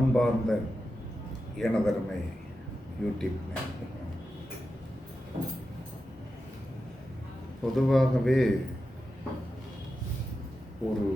அன்பார்ந்த எனதருமை யூடியூப் பொதுவாகவே ஒரு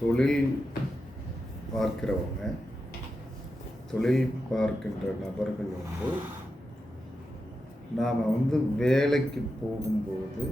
தொழில் பார்க்கிறவங்க தொழில் பார்க்கின்ற நபர்கள் வந்து நாம் வந்து வேலைக்கு போகும்போது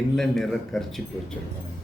என்ன நிற கர்ச்சிப்பு வச்சுருக்கணும்?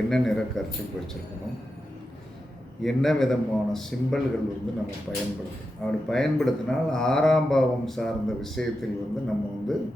என்ன நிற கர்ச்சிப்பு வச்சுருக்கணும்? என்ன விதமான சிம்பல்கள் வந்து நம்ம பயன்படுத்தணும் அப்படி பயன்படுத்தினால் ஆறாம் பாவம் சார்ந்த விஷயத்தில் வந்து நம்ம வந்து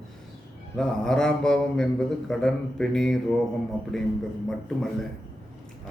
அதான் ஆறாம் பாவம் என்பது கடன் பிணி ரோகம் அப்படிங்கிறது மட்டுமல்ல.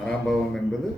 ஆறாம் பாவம் என்பது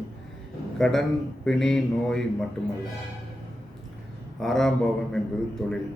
கடன் பிணி நோய் மட்டுமல்ல. ஆறாம் பாவம் என்பது தொழில்.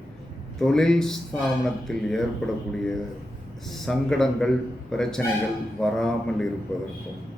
தொழில் ஸ்தாபனத்தில் ஏற்படக்கூடிய சங்கடங்கள் பிரச்சனைகள் வராமல் இருப்பதற்கும்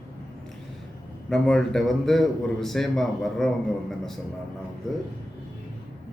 நம்மள்கிட்ட வந்து ஒரு விஷயமா வர்றவங்க வந்து என்ன சொன்னான்னா வந்து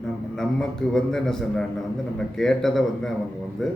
நம் நமக்கு வந்து என்ன சொன்னான்னா வந்து நம்ம கேட்டதை வந்து அவங்க வந்து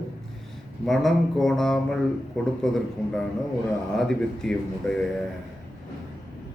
மனம் கோணாமல் கொடுப்பதற்குண்டான ஒரு ஆதிபத்தியமுடைய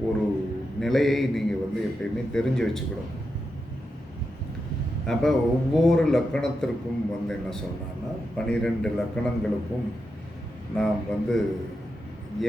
ஒரு நிலையை நீங்கள் வந்து எப்பயுமே தெரிஞ்சு வச்சுக்கணும். அப்போ ஒவ்வொரு லக்கணத்திற்கும் வந்து என்ன சொன்னான்னா பனிரெண்டு லக்கணங்களுக்கும் நாம் வந்து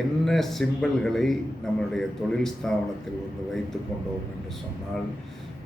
என்ன சிம்பல்களை நம்மளுடைய தொழில் ஸ்தாபனத்தில் வந்து வைத்து கொண்டோம் என்று சொன்னால்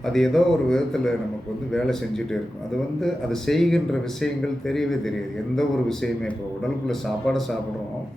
அது ஏதோ ஒரு விதத்தில் நமக்கு வந்து வேலை செஞ்சுட்டே இருக்கும். அது வந்து அது செய்கின்ற விஷயங்கள் தெரியவே தெரியாது. எந்த ஒரு விஷயமே இப்போ உடலுக்குள்ளே சாப்பாடு சாப்பிட்றோம்.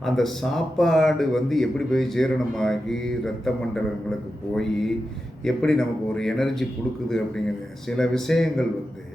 அந்த சாப்பாடு வந்து எப்படி போய் ஜீரணமாகி இரத்த மண்டலங்களுக்கு போய் எப்படி நமக்கு ஒரு எனர்ஜி கொடுக்குது அப்படிங்கிறது சில விஷயங்கள் வந்து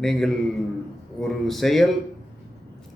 நீங்கள் ஒரு செயல்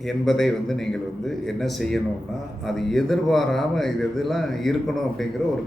என்பதை வந்து நீங்கள் வந்து என்ன செய்யணும்னா அது எதிர்பாராமல் இது இதெல்லாம் இருக்கணும் அப்படிங்கிற ஒரு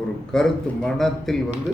ஒரு கருத்து மனத்தில் வந்து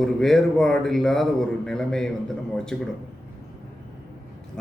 ஒரு வேறுபாடு இல்லாத ஒரு நிலைமையை வந்து நம்ம வச்சுக்கிடணும்.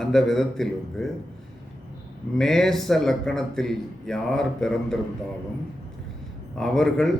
அந்த விதத்தில் வந்து மேச லக்கணத்தில் யார் பிறந்திருந்தாலும் அவர்கள்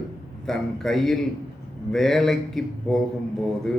தன் கையில் வேலைக்கு போகும்போது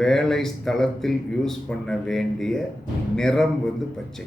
வேலை ஸ்தலத்தில் யூஸ் பண்ண வேண்டிய நிறம் வந்து பச்சை.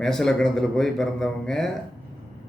மேசலக்கணத்தில் போய் பிறந்தவங்க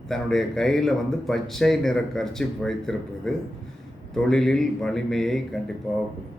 தன்னுடைய கையில் வந்து பச்சை நிற கர்ச்சி வைத்திருப்பது தொழிலில் வலிமையை கண்டிப்பாக கொடுக்கும்.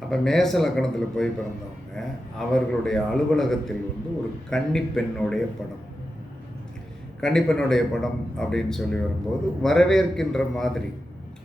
அப்போ மேச லக்கணத்தில் போய் பிறந்தவங்க அவர்களுடைய அலுவலகத்தில் வந்து ஒரு கன்னி பெண்ணுடைய படம். கன்னி பெண்ணுடைய படம் அப்படின்னு சொல்லி வரும்போது வரவேற்கின்ற மாதிரி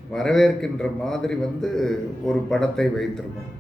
வரவேற்கின்ற மாதிரி வந்து ஒரு படத்தை வைத்திருக்கோம்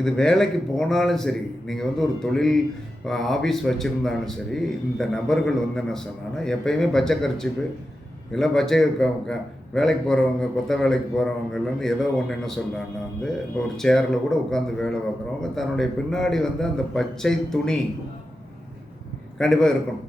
இது வேலைக்கு போனாலும் சரி நீங்கள் வந்து ஒரு தொழில் ஆஃபீஸ் வச்சுருந்தாலும் சரி இந்த நபர்கள் வந்து என்ன சொன்னாங்கன்னா எப்பயுமே பச்சை கரிச்சிப்பு. இல்லை பச்சை வேலைக்கு போகிறவங்க கொத்த வேலைக்கு போகிறவங்கலேருந்து ஏதோ ஒன்று என்ன சொல்லலான்னா வந்து இப்போ ஒரு சேரில் கூட உட்காந்து வேலை பார்க்குறவங்க தன்னுடைய பின்னாடி வந்து அந்த பச்சை துணி கண்டிப்பாக இருக்கணும்.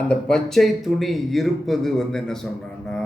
அந்த பச்சை துணி இருப்பது வந்து என்ன சொன்னான்னா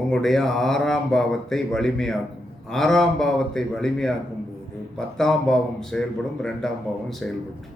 உங்களுடைய ஆறாம் பாவத்தை வலிமையாக்கும். ஆறாம் பாவத்தை வலிமையாக்கும் போது பத்தாம் பாவம் செயல்படும் ரெண்டாம் பாவம் செயல்படும்.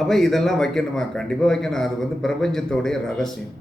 அப்போ இதெல்லாம் வைக்கணுமா? கண்டிப்பாக வைக்கணும். அது வந்து பிரபஞ்சத்தோடைய ரகசியம்.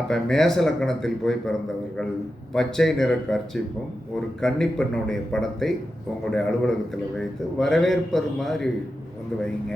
அப்போ மேச லக்கணத்தில் போய் பிறந்தவர்கள் பச்சை நிற கர்ச்சிப்பும் ஒரு கன்னிப்பெண்ணுடைய படத்தை உங்களுடைய அலுவலகத்தில் வைத்து வரவேற்பது மாதிரி வந்து வைங்க.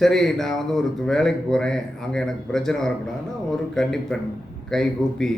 சரி நான் வந்து ஒரு வேலைக்கு போகிறேன் அங்கே எனக்கு பிரச்சனை வரக்கூடாதுன்னா ஒரு கன்னிப்பெண் கை கூப்பி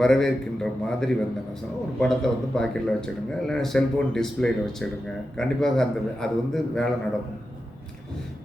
வரவேற்கின்ற மாதிரி வந்து என்ன சொன்னால் ஒரு படத்தை வந்து பாக்கெட்டில் வச்சுடுங்க இல்லை செல்ஃபோன் டிஸ்பிளேயில் வச்சுடுங்க. கண்டிப்பாக அந்த அது வந்து வேலை நடக்கும்.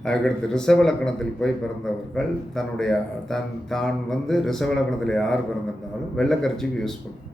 அதுக்கடுத்து ரிஷவலக்கணத்தில் போய் பிறந்தவர்கள் தன்னுடைய தன் தான் வந்து ரிஷவலக்கணத்தில் யார் பிறந்திருந்தாலும் வெள்ளைக்கரிச்சிக்கு யூஸ் பண்ணணும்.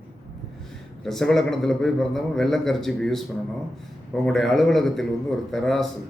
ரிஷவலக்கணத்தில் போய் பிறந்தவங்க வெள்ளைக்கரிச்சிக்கு யூஸ் பண்ணணும். உங்களுடைய அலுவலகத்தில் வந்து ஒரு தெராசு.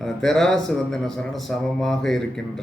அந்த தெராசு வந்து என்ன சொன்னால் சமமாக இருக்கின்ற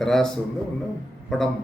தெராசு வந்து ஒன்று படம்.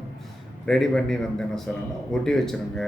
ரெடி பண்ணி வந்து என்ன சொல்லணும் ஒட்டி வச்சிருங்க.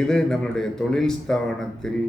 இது நம்மளுடைய தொழில் ஸ்தானத்தில்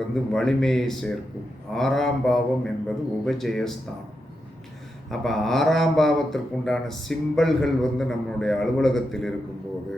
வந்து வலிமையை சேர்க்கும். ஆறாம் பாவம் என்பது உபஜய ஸ்தானம். அப்போ ஆறாம் பாவத்திற்குண்டான சிம்பல்கள் வந்து நம்மளுடைய அலுவலகத்தில் இருக்கும்போது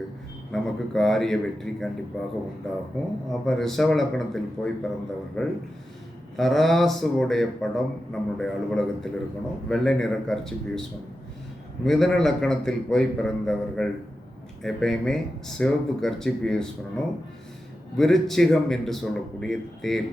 நமக்கு காரிய வெற்றி கண்டிப்பாக உண்டாகும். அப்போ ரிஷவலக்கணத்தில் போய் பிறந்தவர்கள் தராசுவுடைய படம் நம்மளுடைய அலுவலகத்தில் இருக்கணும். வெள்ளை நிற கர்ச்சி யூஸ் பண்ணணும் லக்கணத்தில் போய் பிறந்தவர்கள் எப்பயுமே சிவப்பு கர்ச்சிப்பு யூஸ் பண்ணணும். விருச்சிகம் என்று சொல்லக்கூடிய தேல்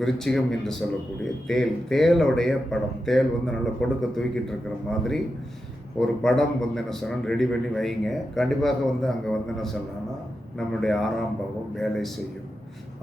விருச்சிகம் என்று சொல்லக்கூடிய தேல். தேலுடைய படம். தேல் வந்து நல்லா கொடுக்க தூக்கிட்டு இருக்கிற மாதிரி ஒரு படம் வந்து என்ன சொன்னால் ரெடி பண்ணி வைங்க. கண்டிப்பாக வந்து அங்கே வந்து என்ன சொன்னான்னா நம்மளுடைய ஆறாம் பாவம் வேலை செய்யும்.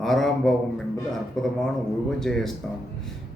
ஆறாம் பாவம் என்பது அற்புதமான உபஜயஸ்தானம்.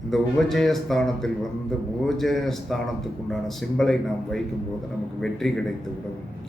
இந்த உபஜயஸ்தானத்தில் வந்து உபஜயஸ்தானத்துக்கு உண்டான சிம்பலை நாம் வைக்கும்போது நமக்கு வெற்றி கிடைத்து விடும்.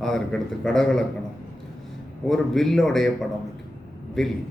அதற்கடுத்து கடகலக்கணம் ஒரு வில்லுடைய படம் வில்.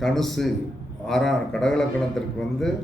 தனுசு. ஆறாம் கடகலக்கணத்திற்கு வந்து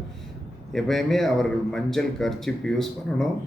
எப்பயுமே அவர்கள் மஞ்சள் கர்ச்சிப் யூஸ் பண்ணணும்.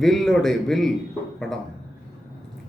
வில்லுடைய வில் படம்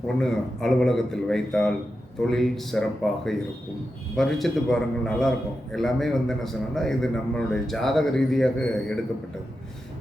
ஒன்று அலுவலகத்தில் வைத்தால் தொழில் சிறப்பாக இருக்கும். பரிட்சத்து பாருங்கள் நல்லாயிருக்கும். எல்லாமே வந்து என்ன சொன்னோன்னா இது நம்மளுடைய ஜாதக ரீதியாக எடுக்கப்பட்டது.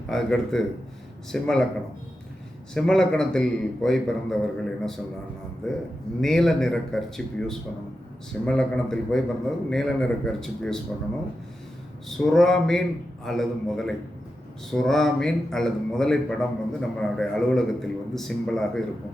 அதுக்கடுத்து சிம்மலக்கணம் சிம்மலக்கணத்தில் போய் பிறந்தவர்கள் என்ன சொல்லலாம்னா வந்து நீல நிற கர்ச்சிப் யூஸ் பண்ணணும். சிம்மலக்கணத்தில் போய் பிறந்தவர்கள் நீல நிற கர்ச்சிப் யூஸ் பண்ணணும். சுறா மீன் அல்லது முதலை. சுறா மீன் அல்லது முதலை படம் வந்து நம்மளுடைய அலுவலகத்தில் வந்து சிம்பிளாக இருக்கும்.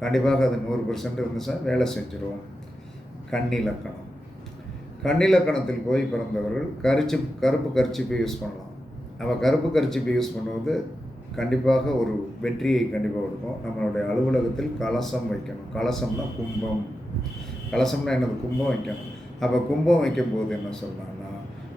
கண்டிப்பாக அது நூறு பர்சன்ட் இருந்துச்சுன்னா வேலை செஞ்சிடும் கண்ணிலக்கணம். கண்ணிலக்கணத்தில் போய் பிறந்தவர்கள் கரிச்சி கருப்பு கரிச்சிப்பை யூஸ் பண்ணலாம். நம்ம கருப்பு கரிச்சிப்பை யூஸ் பண்ணுவது கண்டிப்பாக ஒரு வெற்றியை கண்டிப்பாக கொடுக்கும். நம்மளுடைய அலுவலகத்தில் கலசம் வைக்கணும். கலசம்னா கும்பம். கலசம்னா என்னது? கும்பம் வைக்கணும். அப்போ கும்பம் வைக்கும்போது என்ன சொல்கிறாங்கன்னா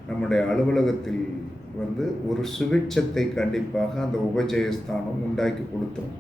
நம்முடைய அலுவலகத்தில் வந்து ஒரு சுபிட்சத்தை கண்டிப்பாக அந்த உபஜயஸ்தானம் உண்டாக்கி கொடுத்துரும்.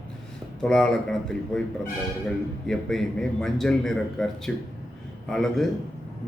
துலாலக்கணத்தில் போய் பிறந்தவர்கள் எப்பயுமே மஞ்சள் நிற கர்ச்சிப் அல்லது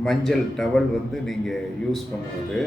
மஞ்சள் டவல் வந்து நீங்கள் யூஸ் பண்ணுவது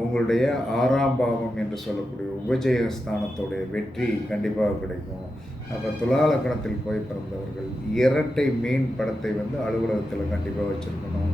உங்களுடைய ஆறாம் பாவம் என்று சொல்லக்கூடிய உபஜயஸ்தானத்துடைய வெற்றி கண்டிப்பாக கிடைக்கும். அப்போ துலாலக்கணத்தில் போய் பிறந்தவர்கள் இரட்டை மீன் படத்தை வந்து அலுவலகத்தில் கண்டிப்பாக வச்சுருக்கணும்.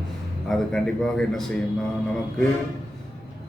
அது கண்டிப்பாக என்ன செய்யும்னா நமக்கு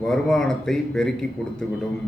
வருமானத்தை பெருக்கி கொடுத்துவிடும்.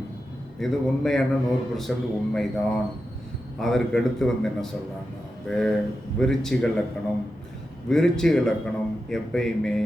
இது உண்மையான நூறு பர்சன்ட் உண்மைதான். அதற்கடுத்து வந்து என்ன சொல்லலாம்னா வந்து விருச்சிக லக்கணம் விருச்சிக லக்கணம் எப்பயுமே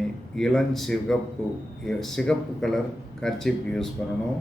இளஞ்சிகப்பு சிகப்பு கலர் கர்ச்சிப் யூஸ் பண்ணணும்.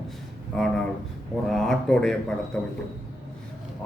ஆனால் ஒரு ஆட்டோடைய படத்தை வைக்கணும்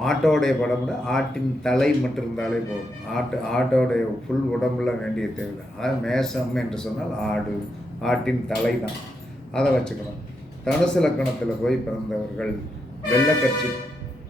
ஆட்டோடைய படம்னா ஆட்டின் தலை மட்டும் இருந்தாலே போதும். ஆட்டு ஆட்டோடைய ஃபுல் உடம்புல வேண்டிய தேவை அதாவது மேசம் என்று சொன்னால் ஆடு ஆட்டின் தலை தான் அதை வச்சுக்கணும். தனுசு லக்கணத்தில் போய் பிறந்தவர்கள் வெள்ளக்கட்சி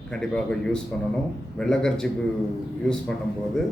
கண்டிப்பாக யூஸ் பண்ணணும். வெள்ளக்கரிச்சிப்பு யூஸ் பண்ணும்போது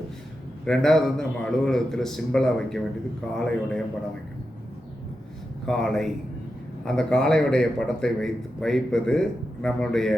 ரெண்டாவது வந்து நம்ம அலுவலகத்தில் சிம்பிளாக வைக்க வேண்டியது காளையுடைய படம் வைக்கணும். காளை. அந்த காளையுடைய படத்தை வைத்து வைப்பது நம்மளுடைய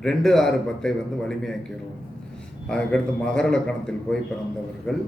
ரெண்டு ஆறு பத்தை வந்து வலிமையாக்கிறோம் அதுக்கடுத்து மகர லக்கணத்தில் போய் பிறந்தவர்கள்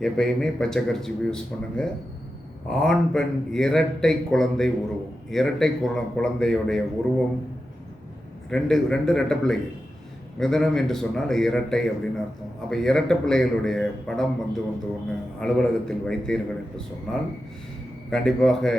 எப்பயுமே பச்சை யூஸ் பண்ணுங்கள் ஆண் பெண் இரட்டை குழந்தை உருவம். இரட்டை குழ குழந்தையுடைய உருவம் ரெண்டு ரெண்டு ரெட்டை பிள்ளைகள். மிதனம் என்று சொன்னால் இரட்டை அப்படின்னு அர்த்தம். அப்போ இரட்டை பிள்ளைகளுடைய படம் வந்து வந்து ஒன்று அலுவலகத்தில் வைத்தீர்கள் என்று சொன்னால் கண்டிப்பாக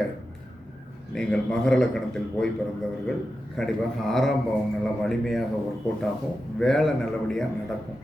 நீங்கள் மகர லக்கணத்தில் போய் பிறந்தவர்கள் கண்டிப்பாக ஆறாம் பாவம் நல்லா வலிமையாக ஒர்க் அவுட் ஆகும் வேலை நல்லபடியாக நடக்கும்.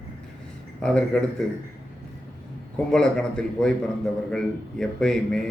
அதற்கடுத்து கும்பலக்கணத்தில் போய் பிறந்தவர்கள் எப்பயுமே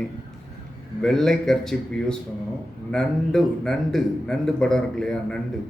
வெள்ளை கர்ச்சிப்பு யூஸ் பண்ணணும். நண்டு நண்டு நண்டு படம் இருக்கு இல்லையா? நண்டு.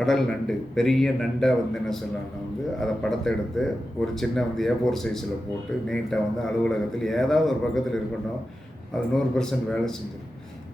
கடல் நண்டு பெரிய நண்டாக வந்து என்ன சொல்லலாம்னா வந்து அதை படத்தை எடுத்து ஒரு சின்ன வந்து ஏ ஃபோர் சைஸில் போட்டு நீட்டாக வந்து அலுவலகத்தில் ஏதாவது ஒரு பக்கத்தில் இருக்கணும் அது நூறு பர்சன்ட் வேலை செஞ்சிடும்.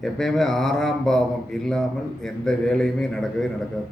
எப்பயுமே ஆறாம் பாவம் இல்லாமல் எந்த வேலையுமே நடக்கவே நடக்காது.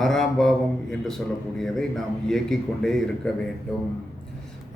ஆறாம் பாவம் என்று சொல்லக்கூடியதை நாம் இயக்கி கொண்டே இருக்க வேண்டும்.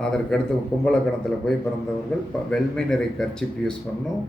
அதற்கடுத்து கும்பலக்கணத்தில் போய் பிறந்தவர்கள் வெள்மை நிறை கர்ச்சிப் யூஸ் பண்ணும்.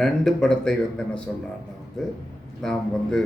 நண்டு படத்தை வந்து என்ன சொல்லலாம்னா வந்து நாம் வந்து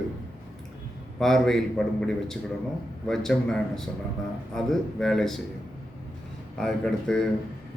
பார்வையில் படும்படி வச்சுக்கிடணும். வச்சோம்னா என்ன சொன்னோன்னா அது வேலை செய்யும். அதுக்கடுத்து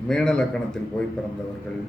மீன லக்கணத்தில் போய் பிறந்தவர்கள்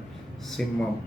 சிம்மம்.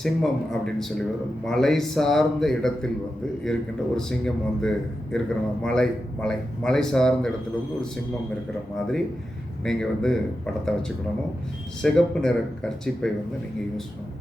சிம்மம் அப்படின்னு சொல்லி வரும் மலை சார்ந்த இடத்தில் வந்து இருக்கின்ற ஒரு சிங்கம் வந்து இருக்கிற மலை மலை மலை சார்ந்த இடத்துல வந்து ஒரு சிம்மம் இருக்கிற மாதிரி நீங்கள் வந்து படத்தை வச்சுக்கிடணும். சிகப்பு நிற கர்ச்சிப்பை வந்து நீங்கள் யூஸ் பண்ணணும்.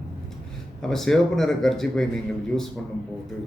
அப்போ சிவப்பு நிற கர்ச்சிப்பை நீங்கள் யூஸ் பண்ணும்போது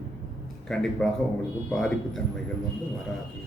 கண்டிப்பாக உங்களுக்கு பாதிப்பு தன்மைகள் வந்து வராது.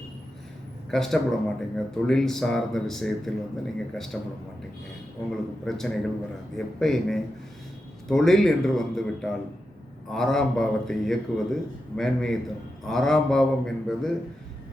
கஷ்டப்பட மாட்டீங்க. தொழில் சார்ந்த விஷயத்தில் வந்து நீங்கள் கஷ்டப்பட மாட்டீங்க. உங்களுக்கு பிரச்சனைகள் வராது. எப்பயுமே தொழில் என்று வந்து விட்டால் ஆறாம் பாவத்தை இயக்குவது மேன்மையை தரும். ஆறாம் பாவம் என்பது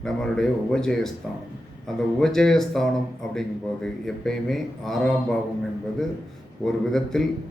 நம்மளுடைய உபஜயஸ்தானம். அந்த உபஜயஸ்தானம் அப்படிங்கும்போது எப்பயுமே ஆறாம் பாவம் என்பது ஒரு விதத்தில்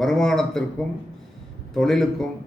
வருமானத்திற்கும் தொழிலுக்கும்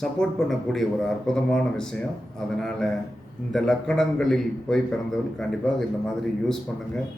சப்போர்ட் பண்ணக்கூடிய ஒரு அற்புதமான விஷயம். அதனால் இந்த லக்கணங்களில் போய் பிறந்தவர்கள் கண்டிப்பாக இந்த மாதிரி யூஸ் பண்ணுங்கள்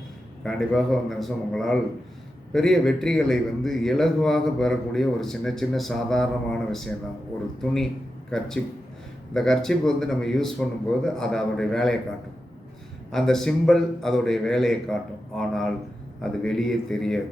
கண்டிப்பாக வந்த நிமிஷம் உங்களால் பெரிய வெற்றிகளை வந்து இலகுவாக பெறக்கூடிய ஒரு சின்ன சின்ன சாதாரணமான விஷயந்தான் ஒரு துணி கர்ச்சிப் இந்த கர்ச்சிப் வந்து நம்ம யூஸ் பண்ணும்போது அது அதோடைய வேலையை காட்டும். அந்த சிம்பல் அதோடைய வேலையை காட்டும். ஆனால் அது வெளியே தெரியாது.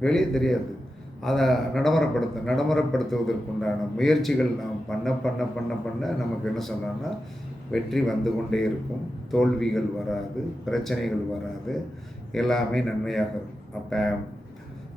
வெளியே தெரியாது. அதை நடைமுறைப்படுத்த நடைமுறைப்படுத்துவதற்குண்டான முயற்சிகள் நாம் பண்ண பண்ண பண்ண பண்ண நமக்கு என்ன சொன்னான்னா வெற்றி வந்து கொண்டே இருக்கும். தோல்விகள் வராது பிரச்சனைகள் வராது. எல்லாமே நன்மையாக இருக்கும். அப்போ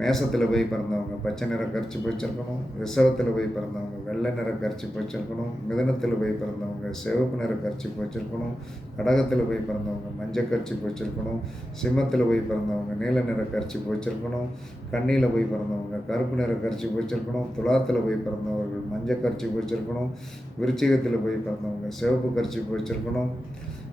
மேசத்தில் போய் பிறந்தவங்க பச்சை நிற கரிச்சி வச்சிருக்கணும் ரிசவத்தில் போய் பிறந்தவங்க வெள்ளை நிற கரிச்சி வச்சிருக்கணும் மிதனத்தில் போய் பிறந்தவங்க சிவப்பு நிற கரிச்சி வச்சிருக்கணும் கடகத்தில் போய் பிறந்தவங்க மஞ்சள் கரிச்சி வச்சிருக்கணும் சிம்மத்தில் போய் பிறந்தவங்க நீல நிற கரிச்சி வச்சிருக்கணும் கண்ணியில் போய் பிறந்தவங்க கருப்பு நிற கரிச்சி வச்சிருக்கணும் துலாத்தில் போய் பிறந்தவர்கள் மஞ்சள் கரிச்சி வச்சிருக்கணும் விருச்சிகத்தில் போய் பிறந்தவங்க சிவப்பு கரிச்சி வச்சிருக்கணும்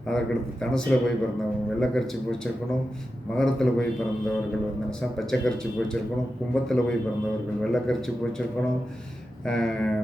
அதற்கடுத்து தனுசில் போய் பிறந்தவங்க வெள்ளக்கரிச்சி வச்சிருக்கணும் மகரத்தில் போய் பிறந்தவர்கள் வந்து பச்சைக்கரிச்சி வச்சிருக்கணும் கும்பத்தில் போய் பிறந்தவர்கள் வெள்ளக்கரிச்சி வச்சிருக்கணும்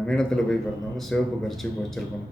மீனத்தில் போய் பிறந்தவங்க சிவப்பு கரிச்சி வச்சிருக்கணும்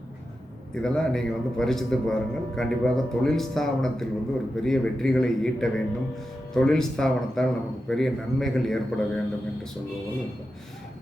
இதெல்லாம் நீங்கள் வந்து பரிசித்து பாருங்கள். கண்டிப்பாக தொழில் ஸ்தாபனத்தில் வந்து ஒரு பெரிய வெற்றிகளை ஈட்ட வேண்டும். தொழில் ஸ்தாபனத்தால் நமக்கு பெரிய நன்மைகள் ஏற்பட வேண்டும் என்று சொல்லுவது இருக்கும்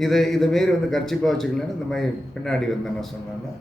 இதை இதை மாரி வந்து கர்ச்சிப்பாக வச்சுக்கலன்னா இந்த மாதிரி பின்னாடி வந்து என்ன சொன்னான்னா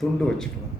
துண்டு வச்சுக்கலாம்.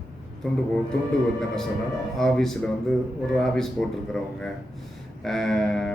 துண்டு போ துண்டு வந்து என்ன சொன்னாலும் ஆஃபீஸில் வந்து ஒரு ஆஃபீஸ் போட்டிருக்கிறவங்க.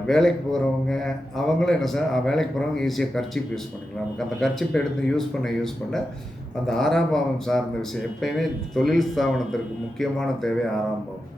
வேலைக்கு போகிறவங்க அவங்களும் என்ன சார் வேலைக்கு போகிறவங்க ஈஸியாக கர்ச்சிப் யூஸ் பண்ணிக்கலாம். நமக்கு அந்த கர்ச்சிப் எடுத்து யூஸ் பண்ண யூஸ் பண்ண அந்த ஆறாம் பாவம் சார்ந்த விஷயம் எப்பயுமே தொழில் ஸ்தாபனத்திற்கு முக்கியமான தேவை ஆறாம் பாவம்.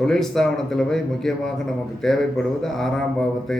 தொழில் ஸ்தாபனத்தில் போய் முக்கியமாக நமக்கு தேவைப்படுவது ஆறாம் பாவத்தை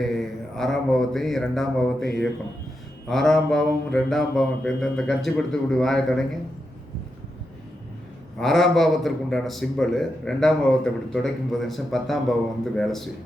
ஆறாம் பாவத்தையும் இரண்டாம் பாவத்தையும் இயக்கணும். ஆறாம் பாவம் ரெண்டாம் பாவம் இப்போ இந்த இந்த கட்சிப்படுத்தக்கூடிய வாயை தொடங்கி? ஆறாம் பாவத்திற்கு உண்டான சிம்பலு ரெண்டாம் பாவத்தை அப்படி துடைக்கும் போது நிமிஷம் பத்தாம் பாவம் வந்து வேலை செய்யும்.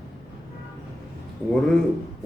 ஒரு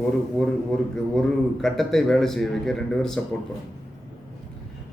ஒரு ஒரு ஒரு ஒரு கட்டத்தை வேலை செய்ய வைக்க ரெண்டு பேரும் சப்போர்ட் பண்ணும்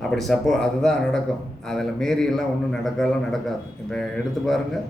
அப்படி சப்போர்ட் அதுதான் நடக்கும். அதில் மீறியெல்லாம் ஒன்றும் நடக்கலாம் நடக்காது. இப்போ எடுத்து பாருங்கள்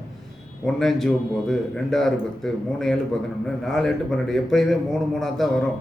ஒன்று அஞ்சு ஒம்பது ரெண்டு ஆறு பத்து மூணு ஏழு பதினொன்று நாலு எட்டு பன்னெண்டு எப்போயுமே மூணு மூணாக தான் வரும்.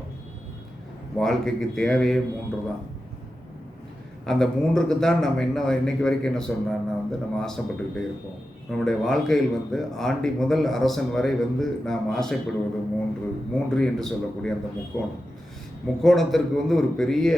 வாழ்க்கைக்கு தேவையே மூன்று தான். அந்த மூன்றுக்கு தான் நம்ம என்ன இன்னைக்கு வரைக்கும் என்ன சொன்னோன்னா வந்து நம்ம ஆசைப்பட்டுக்கிட்டே இருப்போம். நம்முடைய வாழ்க்கையில் வந்து ஆண்டி முதல் அரசன் வரை வந்து நாம் ஆசைப்படுவது மூன்று மூன்று என்று சொல்லக்கூடிய அந்த முக்கோணம். முக்கோணத்திற்கு வந்து ஒரு பெரிய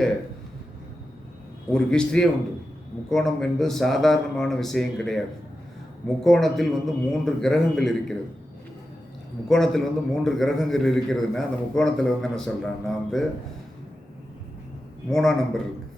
ஒரு ஹிஸ்ட்ரியே உண்டு. முக்கோணம் என்பது சாதாரணமான விஷயம் கிடையாது. முக்கோணத்தில் வந்து மூன்று கிரகங்கள் இருக்கிறது. முக்கோணத்தில் வந்து மூன்று கிரகங்கள் இருக்கிறதுனா அந்த முக்கோணத்தில் வந்து என்ன சொல்கிறாங்கன்னா வந்து மூணாம் நம்பர் இருக்குது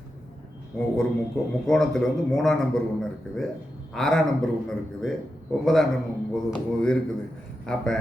ஒரு முக்கோ முக்கோணத்தில் வந்து மூணாம் நம்பர் ஒன்று இருக்குது. ஆறாம் நம்பர் ஒன்று இருக்குது. ஒன்பதாம் நம்பர் இருக்குது. அப்போ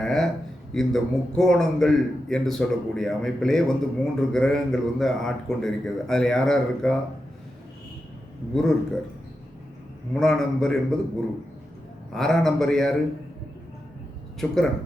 இந்த முக்கோணங்கள் என்று சொல்லக்கூடிய அமைப்பிலே வந்து மூன்று கிரகங்கள் வந்து ஆட்கொண்டு இருக்கிறது அதில் யார் யார் இருக்கா? குரு இருக்கார். மூணாம் நம்பர் என்பது குரு. ஆறாம் நம்பர் யார்? சுக்கரன்.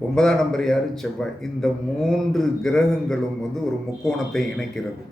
ஒன்பதாம் நம்பர் யார்? செவ்வாய். இந்த மூன்று கிரகங்களும் வந்து ஒரு முக்கோணத்தை இணைக்கிறது.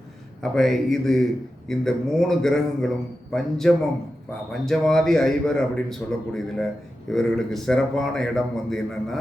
அப்போ இது இந்த மூணு கிரகங்களும் பஞ்சமம் பஞ்சமாதி ஐவர் அப்படின்னு சொல்லக்கூடியதில் இவர்களுக்கு சிறப்பான இடம் வந்து என்னென்னா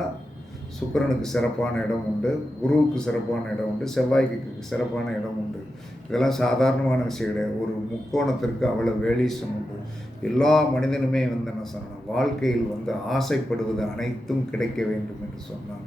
சுக்கரனுக்கு சிறப்பான இடம் உண்டு குருவுக்கு சிறப்பான இடம் உண்டு செவ்வாய்க்கு சிறப்பான இடம் உண்டு. இதெல்லாம் சாதாரணமான விஷயம் கிடையாது. ஒரு முக்கோணத்திற்கு அவ்வளோ வேலீசம் உண்டு. எல்லா மனிதனுமே வந்து என்ன சொன்னான் வாழ்க்கையில் வந்து ஆசைப்படுவது அனைத்தும் கிடைக்க வேண்டும் என்று சொன்னான்.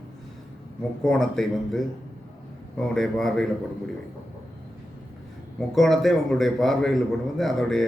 முக்கோணத்தை வந்து நம்முடைய பார்வையில் படும்படி வைக்கும். முக்கோணத்தை உங்களுடைய பார்வையில் கொண்டு வந்து அதனுடைய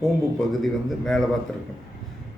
கூம்பு பகுதி வந்து மேலே பார்த்துருக்கணும்.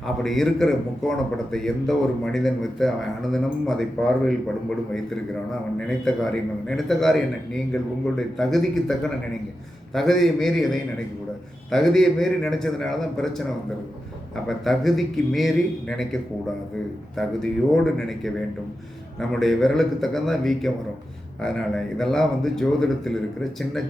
அப்படி இருக்கிற முக்கோண படத்தை எந்த ஒரு மனிதன் வைத்து அவன் அனுதினமும் அதை பார்வையில் படும்படும் வைத்திருக்கிறானோ அவன் நினைத்த காரியங்கள் நினைத்த காரியம் என்ன? நீங்கள் உங்களுடைய தகுதிக்கு தக்கன நினைங்க. தகுதியை மீறி எதையும் நினைக்கக்கூடாது. தகுதியை மீறி நினைச்சதுனால தான் பிரச்சனை வந்துடுது அப்போ தகுதிக்கு மீறி நினைக்கக்கூடாது. தகுதியோடு நினைக்க வேண்டும். நம்முடைய விரலுக்கு தக்கந்தான் வீக்கம் வரும். அதனால் இதெல்லாம் வந்து ஜோதிடத்தில் இருக்கிற சின்ன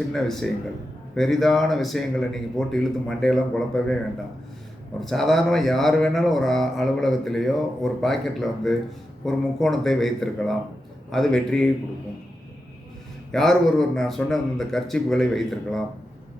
சின்ன விஷயங்கள். பெரிதான விஷயங்களை நீங்கள் போட்டு இழுத்து மண்டையெல்லாம் குழப்பவே வேண்டாம். ஒரு சாதாரணமாக யார் வேணாலும் ஒரு அலுவலகத்திலேயோ ஒரு பாக்கெட்டில் வந்து ஒரு முக்கோணத்தை வைத்திருக்கலாம். அது வெற்றியை கொடுக்கும். யார் ஒருவர் நான் சொன்ன இந்த கர்ச்சிப்புகளை வைத்திருக்கலாம்.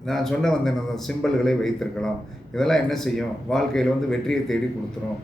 நான் சொன்ன வந்த சிம்பிள்களை வைத்திருக்கலாம். இதெல்லாம் என்ன செய்யும்? வாழ்க்கையில் வந்து வெற்றியை தேடி கொடுத்துரும்.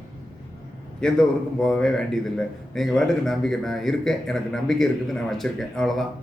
எந்த ஊருக்கும் போகவே வேண்டியதில்லை. நீங்கள் பாட்டுக்கு நம்பிக்கை நான் இருக்கேன் எனக்கு நம்பிக்கை இருக்குது நான் வச்சுருக்கேன் அவ்வளோதான்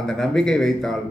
அந்த நம்பிக்கை வைத்தால்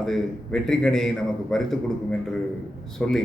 அது வெற்றிக்கனியை நமக்கு பறித்து கொடுக்கும் என்று சொல்லி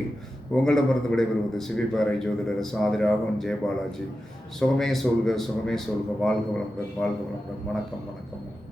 உங்களிடமிருந்து விடைபெறுவது சிவிபாறை ஜோதிடர் சாதி ராகவன் ஜெயபாலாஜி. சுகமே சொல்க சுகமே சொல்க வாழ்க வளமுடன் வாழ்க வளமுடன். வணக்கம் வணக்கம்.